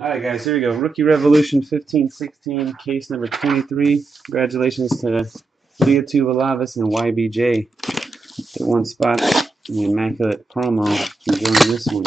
Alright guys, here we go. Rookie Revolution 15-16, case number 23. Congratulations to Leah Tuvalavis and YBJ. They won spot in the Immaculate promo enjoying this one.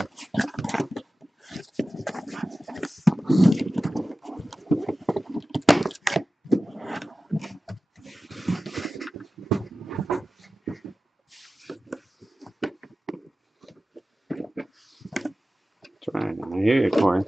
Right. I hear you, Corey.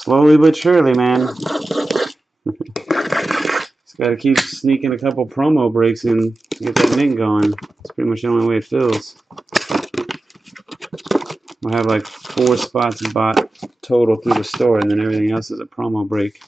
Slowly but surely, man. Just got to keep sneaking a couple promo breaks in to get that mint going. It's pretty much the only way it feels. We'll have like four spots bought total through the store, and then everything else is a promo break.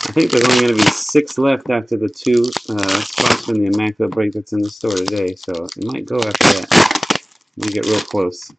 I think there's only going to be six left after the two uh, spots from the Immaculate break that's in the store today, so it might go after that. We get real close.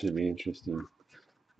Should be interesting.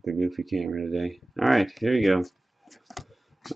The goofy camera today. All right, here we go.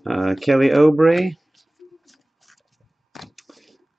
Uh, Kelly Oubre,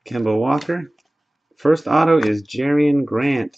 Kemba Walker. First auto is Jerian Grant.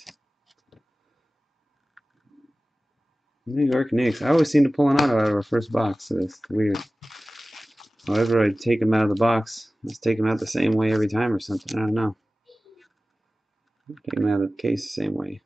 New York Knicks. I always seem to pull an auto out of our first box, so that's weird. However, I take them out of the box. Let's take them out the same way every time or something. I don't know. Take them out of the case the same way.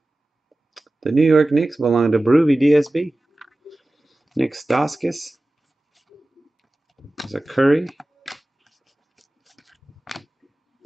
The New York Knicks belong to Broovy DSB. Nick Stauskas. There's a Curry.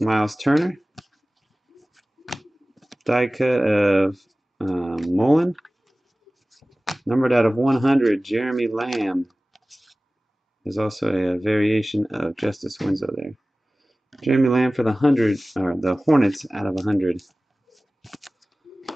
Miles Turner. Die cut of um, Mullen. Numbered out of 100, Jeremy Lamb. There's also a, variation of Justice Winslow there. Jeremy Lamb for the hundred, or the Hornets out of 100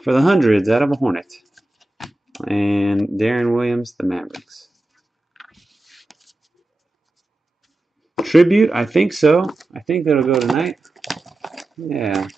for the hundreds out of a Hornet. And Deron Williams, the Mavericks. Tribute, I think so. I think that'll go tonight. Yeah,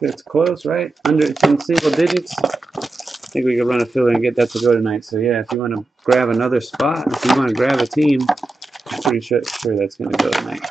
it's close, right? Under it's in single digits. I think we could run a filler and get that to go tonight. So yeah, if you want to grab another spot, if you want to grab a team, I'm pretty sure, sure that's going to go tonight.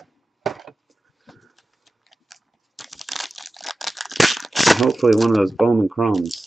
Hopefully one of those Bowman Chromes.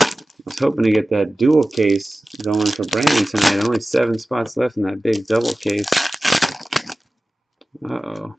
I was hoping to get that dual case going for Brandon tonight. Only seven spots left in that big double case. Uh-oh.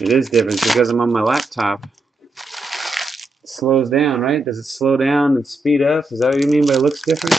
It is different because I'm on my laptop. It slows down, right? Does it slow down and speed up? Is that what you mean by looks different?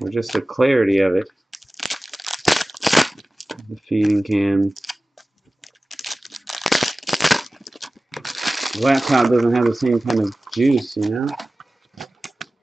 Or just the clarity of it? The feeding. The laptop doesn't have the same kind of juice, you know?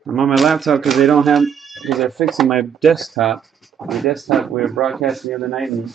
I'm on my laptop because they don't have, because they're fixing my desktop. My desktop, we were broadcasting the other night and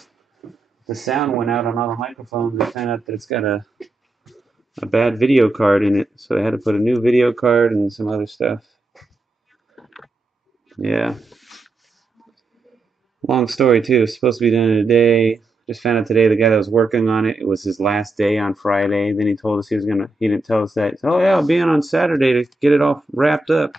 the sound went out on all the microphones. They found out that it's got a, a bad video card in it, so they had to put a new video card and some other stuff. Yeah. Long story too. Supposed to be done today. Just found out today the guy that was working on it. It was his last day on Friday. Then he told us he was gonna. He didn't tell us that. Said, oh yeah, I'll be in on Saturday to get it all wrapped up.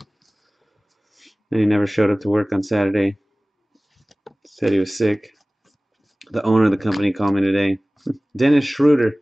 And he never showed up to work on Saturday. Said he was sick. The owner of the company called me today. Dennis Schroeder.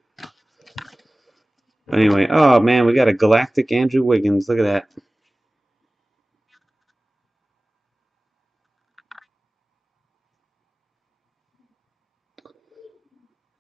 Anyway, oh man, we got a galactic Andrew Wiggins. Look at that.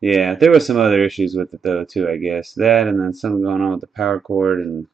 Yeah, there was some other issues with it though too, I guess. That and then something going on with the power cord and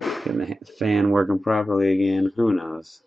getting the fan working properly again. Who knows?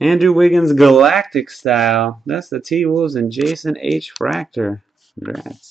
Andrew Wiggins Galactic Style. That's the T Wolves and Jason H. Fractor. Congrats.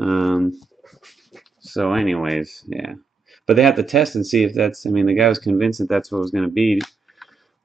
Um. So, anyways, yeah. But they have to test and see if that's. I mean, the guy was convinced that that's what was going to be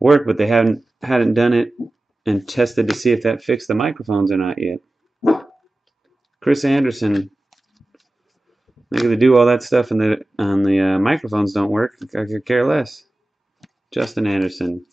work, but they haven't hadn't done it and tested to see if that fixed the microphones or not yet. Chris Andersen. Could do all that stuff and the and the uh, microphones don't work. I could care less. Justin Anderson.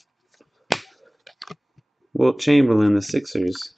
Wilt Chamberlain, the Sixers.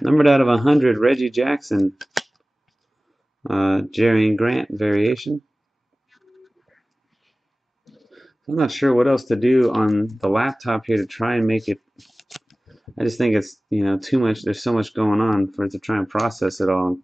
Numbered out of 100, Reggie Jackson. Uh, Jerian Grant variation. I'm not sure what else to do on the laptop here to try and make it. I just think it's, you know, too much. There's so much going on for it to try and process it all.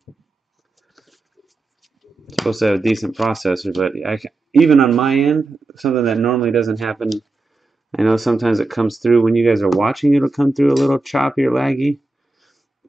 It's supposed to have a decent processor, but I can, even on my end, something that normally doesn't happen. I know sometimes it comes through when you guys are watching. It'll come through a little choppy or laggy.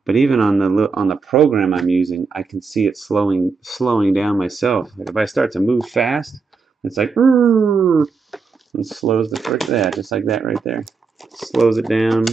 But even on the on the program I'm using, I can see it slowing slowing down myself. Like if I start to move fast, it's like and slows the frick that just like that right there. Slows it down.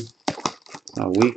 A week.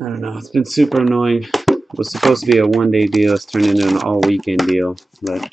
I don't know. It's been super annoying. It was supposed to be a one day deal. It's turned into an all weekend deal. But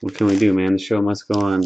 what can we do, man? The show must go on.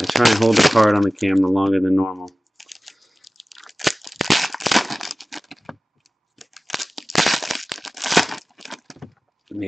I try and hold the card on the camera longer than normal.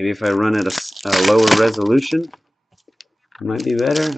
Maybe if I run at a, a lower resolution, it might be better.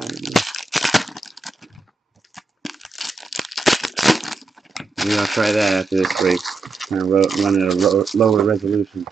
Maybe I'll try that after this break. Kind of run at a lower resolution.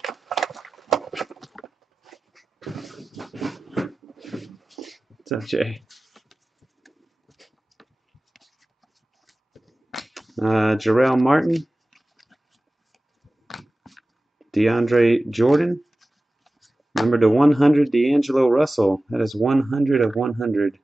What's up, Jay? Uh, Jarell Martin. DeAndre Jordan. Number to 100, D'Angelo Russell. That is 100 of 100.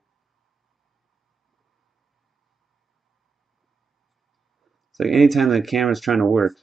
It's like anytime the camera's trying to work,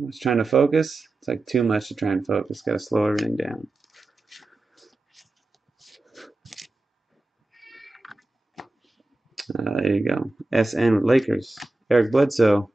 it's trying to focus, it's like too much to try and focus. Got to slow everything down. Uh, there you go. SN with Lakers. Eric Bledsoe.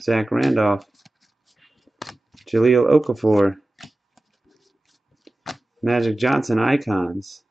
Zach Randolph. Jahlil Okafor. Magic Johnson icons.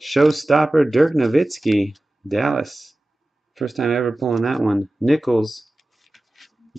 Showstopper Dirk Nowitzki, Dallas. First time ever pulling that one. Nichols,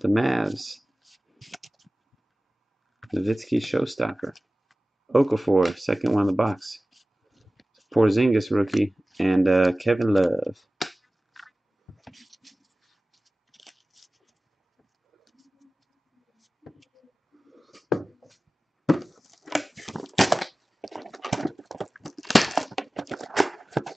the Mavs. Nowitzki Showstopper. Okafor, second one in the box. Porzingis rookie, and uh, Kevin Love.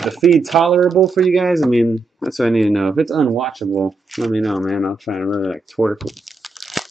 Is the feed tolerable for you guys? I mean, that's what I need to know. If it's unwatchable, let me know, man. I'll try and really like twerk,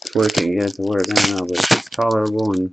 twerk and get it to work. I don't know, but if it's tolerable and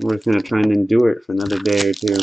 we're just gonna try and endure it for another day or two.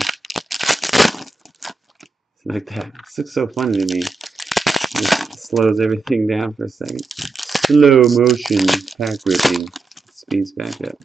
Like that. This looks so funny to me. It slows everything down for a second. Slow motion pack ripping. Speeds back up.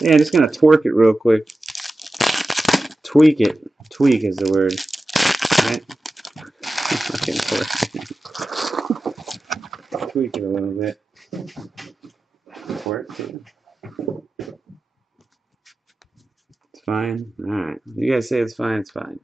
Yeah, just gonna twerk it real quick. Tweak it. Tweak is the word. Right? Tweak it a little bit. Too. It's fine. Alright. You guys say it's fine, it's fine.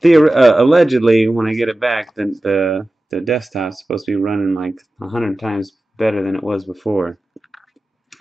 Theor uh, allegedly, when I get it back, the, the, the desktop's supposed to be running like a hundred times better than it was before.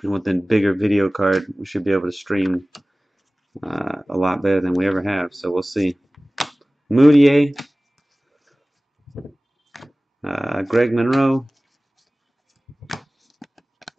And with the bigger video card, we should be able to stream uh, a lot better than we ever have. So we'll see. Mudiay, uh, Greg Monroe,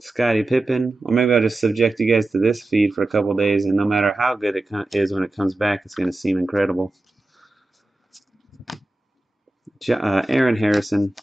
Scottie Pippen, or maybe I'll just subject you guys to this feed for a couple days, and no matter how good it is when it comes back, it's going to seem incredible. Uh, Aaron Harrison,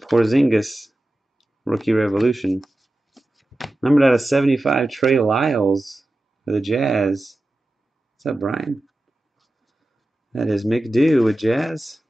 Porzingis, Rookie Revolution. Numbered out of 75, Trey Lyles for the Jazz. What's up, Brian? That is McDo with Jazz.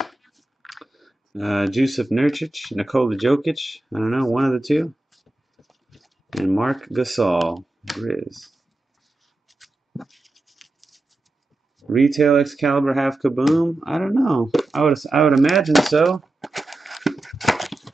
Uh, Jusuf Nurkic, Nikola Jokic, I don't know, one of the two. And Marc Gasol, Grizz. Retail Excalibur half kaboom? I don't know. I would I would imagine so.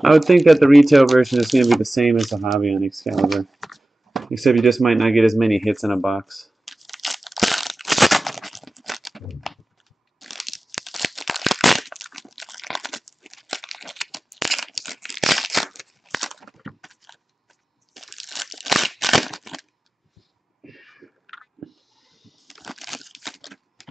I would think that the retail version is going to be the same as the hobby on Excalibur. Except you just might not get as many hits in a box.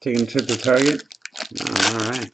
Taking a trip to Target? Alright.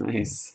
Nice.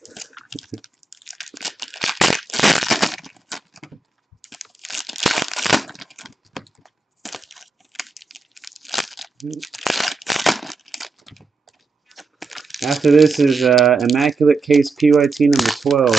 After this is uh, Immaculate Case PYT number 12.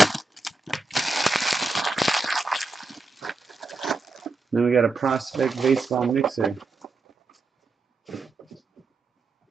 Then we got a Prospect Baseball Mixer.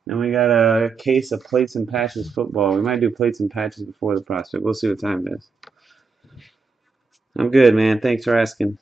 And we got a case of plates and patches football. We might do plates and patches before the prospect. We'll see what time it is. I'm good, man. Thanks for asking.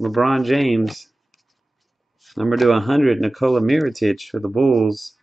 LeBron James. Number to 100, Nikola Mirotic for the Bulls.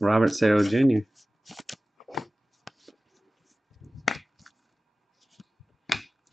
Robert Sale Jr.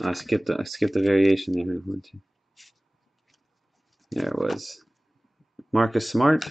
I skipped the I skipped the variation there. There it was. Marcus Smart.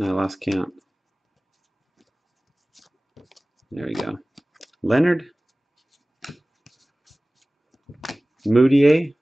I lost count. There we go. Leonard. Mudiay.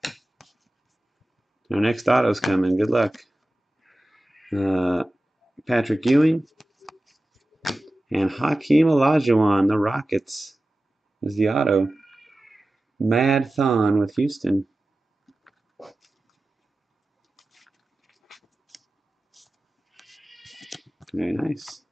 Our next auto's coming. Good luck. Uh, Patrick Ewing. And Hakeem Olajuwon, the Rockets, is the auto. Mad Thon with Houston. Very nice.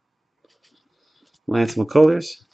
Lance McCullers.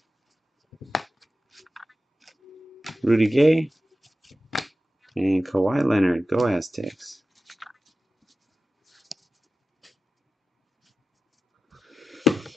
Rudy Gay. And Kawhi Leonard. Go Aztecs.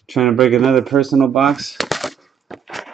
Trying to break another personal box.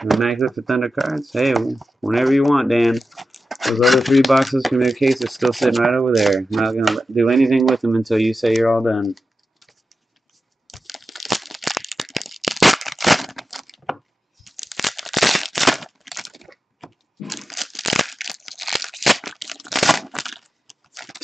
Immaculate for Thunder cards. Hey, whenever you want, Dan. Those other three boxes from your case are still sitting right over there. I'm not going to do anything with them until you say you're all done.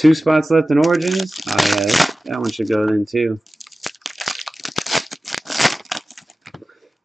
Two spots left in Origins. Oh yeah, that one should go then too.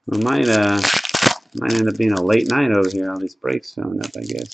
We might uh might end up being a late night over here. All these breaks filling up, I guess.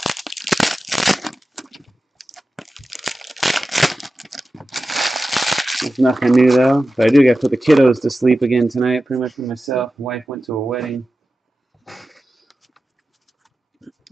It's nothing new though. But I do got to put the kiddos to sleep again tonight. Pretty much for myself. Wife went to a wedding.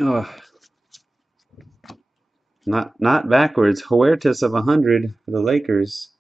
Oh. Not not backwards. Huertas of 100 the Lakers.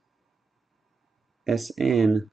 SN.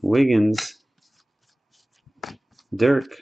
Wiggins. Dirk.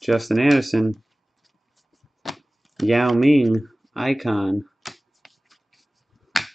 Justin Anderson. Yao Ming. Icon.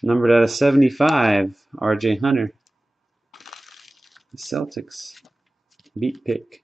Numbered out of 75. RJ Hunter. Celtics. Beat pick.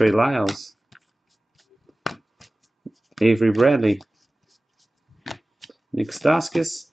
Trey Lyles, Avery Bradley, Nick Stauskas,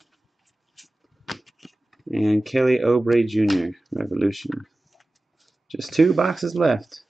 and Kelly Oubre Jr. Revolution. Just two boxes left.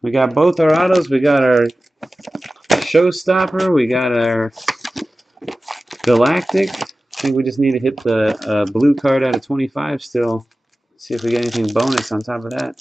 We got both our autos. We got our Showstopper. We got our Galactic. I think we just need to hit the uh, blue card out of 25 still. See if we get anything bonus on top of that.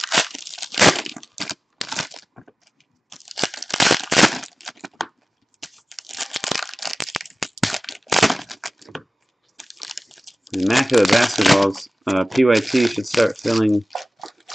Immaculate Basketballs, uh, PYT should start filling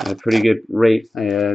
at a pretty good rate. I uh,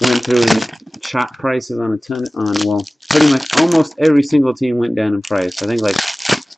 went through and chopped prices on a ton, on, well, pretty much almost every single team went down in price. I think like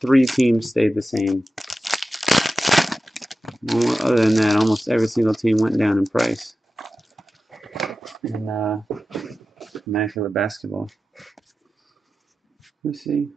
three teams stayed the same. Other than that, almost every single team went down in price. And, uh, Immaculate Basketball. Let's see.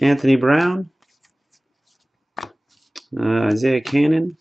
Anthony Brown, uh, Isaiah Canaan,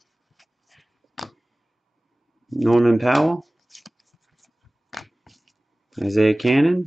Norman Powell, Isaiah Canaan,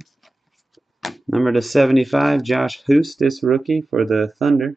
number to 75, Josh Hoos, this rookie for the Thunder.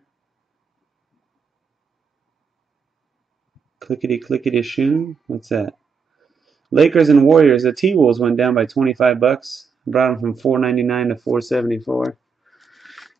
Clickety clickety shoon. What's that? Lakers and Warriors. The T Wolves went down by 25 bucks. Brought them from 4.99 to 4.74.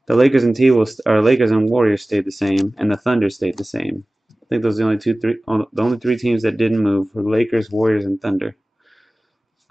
The Lakers and T Wolves, or Lakers and Warriors stayed the same, and the Thunder stayed the same. I think those are the only two, three, the only three teams that didn't move were Lakers, Warriors, and Thunder.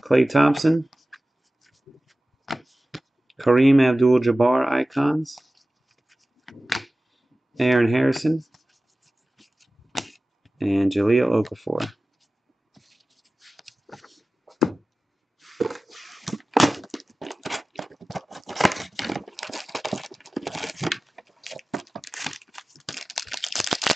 Klay Thompson, Kareem Abdul-Jabbar icons, Aaron Harrison, and Jahlil Okafor.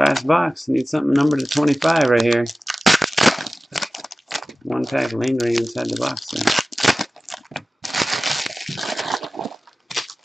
Last box. Need something numbered to 25 right here. One pack lingering inside the box there.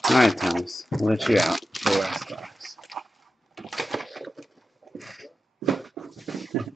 Alright, Thomas. I'll let you out for the last box.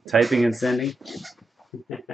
Typing and sending.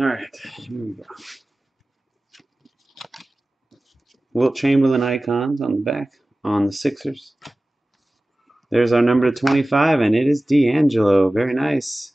Alright, here we go. Wilt Chamberlain icons on the back on the Sixers. There's our number 25, and it is D'Angelo. Very nice.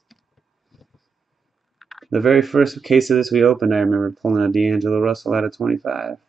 The very first case of this we opened, I remember pulling a D'Angelo Russell out of 25.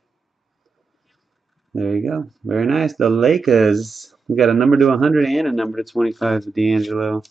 There you go. Very nice. The Lakers. We got a number to 100 and a number to 25 with D'Angelo.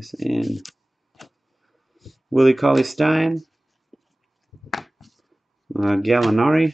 SN. Willie Cauley Stein. Uh, Gallinari.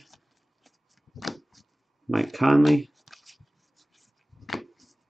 Mike Conley,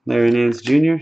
Larry Nance Jr.,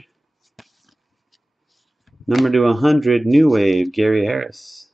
number to 100, New Wave, Gary Harris.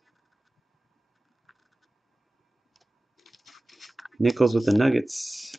Nichols with the Nuggets.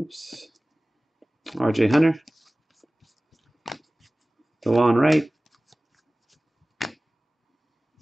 Oops. RJ Hunter. DeLon Wright.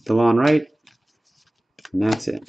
DeLon Wright. And that's it.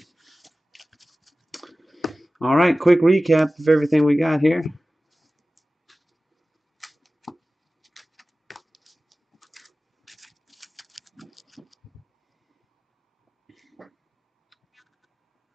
All right, quick recap of everything we got here.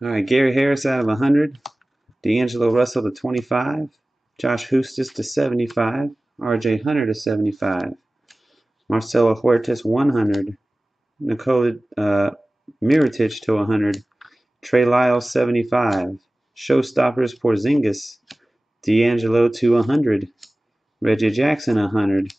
All right, Gary Harris out of 100, D'Angelo Russell to 25, Josh Huestis to 75, RJ Hunter to 75, Marcelo Huertas 100, Nikola uh, Mirotic to 100, Trey Lyles 75, Showstoppers Porzingis, D'Angelo to 100, Reggie Jackson 100.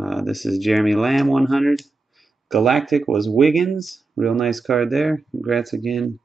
Uh, this is Jeremy Lamb 100. Galactic was Wiggins, real nice card there. Congrats again,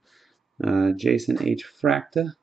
uh, Jason H. Fracta.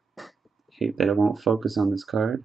Hate that it won't focus on this card.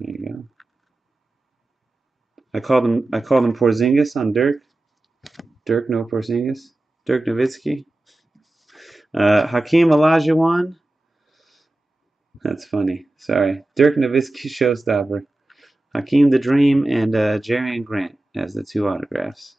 There you go. I called him. I called him Porzingis on Dirk. Dirk no Porzingis. Dirk Nowitzki. Uh, Hakeem Olajuwon. That's funny. Sorry. Dirk Nowitzki showstopper. Hakeem the Dream and uh, and Grant as the two autographs.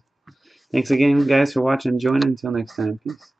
Thanks again, guys, for watching and joining. Until next time, peace.